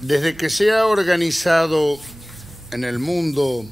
Desde que se ha organizado en el mundo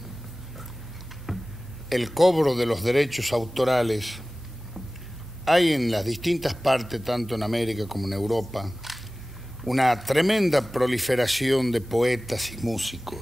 el cobro de los derechos autorales, hay en las distintas partes, tanto en América como en Europa, una tremenda proliferación de poetas y músicos.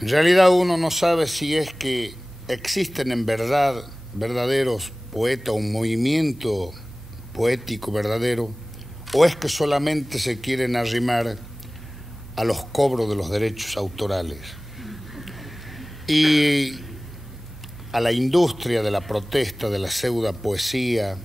En realidad uno no sabe si es que existen en verdad verdaderos poetas, un movimiento poético verdadero, o es que solamente se quieren arrimar a los cobros de los derechos autorales. Y a la industria de la protesta, de la pseudo poesía,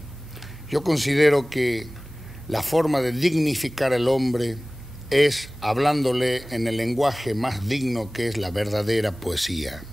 yo considero que la forma de dignificar al hombre es hablándole en el lenguaje más digno que es la verdadera poesía,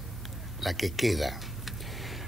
la que queda.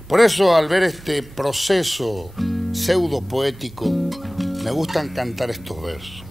Por eso al ver este proceso pseudo poético, me gustan cantar estos versos.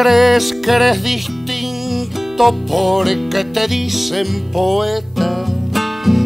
Crees que eres distinto porque te dicen poeta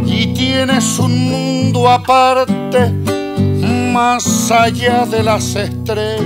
y tienes un mundo aparte más allá de las estrellas.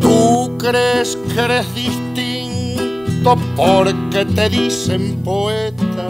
Tú crees que eres distinto porque te dicen poeta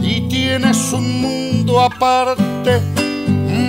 y tienes un mundo aparte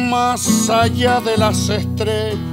más allá de las estrellas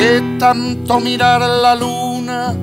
de tanto mirar la luna,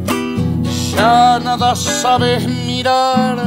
ya nada sabes mirar.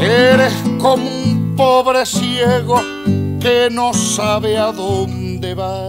Eres como un pobre ciego que no sabe a dónde va.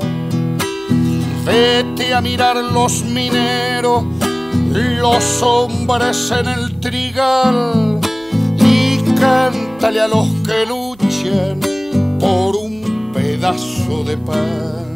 Vete a mirar los mineros, los hombres en el trigal y cántale a los que luchan por un pedazo de pan.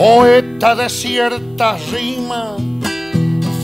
Poeta de cierta rima,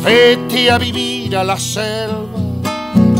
vete a vivir a la selva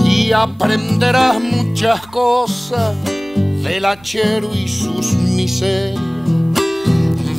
y aprenderás muchas cosas del hachero y sus miserias.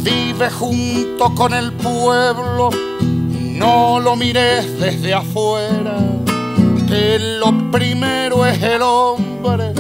Vive junto con el pueblo, no lo mires desde afuera, que lo primero es el hombre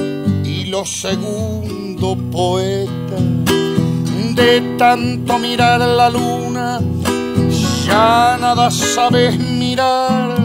y lo segundo poeta de tanto mirar la luna, ya nada sabes mirar.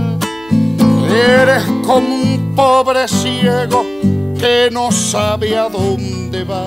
Eres como un pobre ciego que no sabe a dónde va.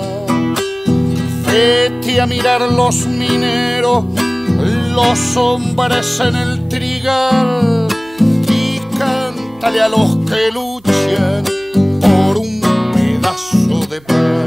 Vete a mirar los mineros, los hombres en el trigal y cántale a los que luchan por un pedazo de pan.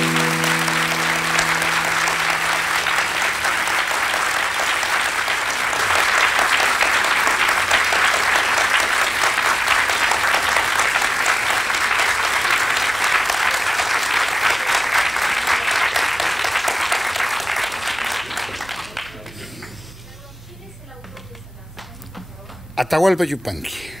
Atahualpa Yupanqui.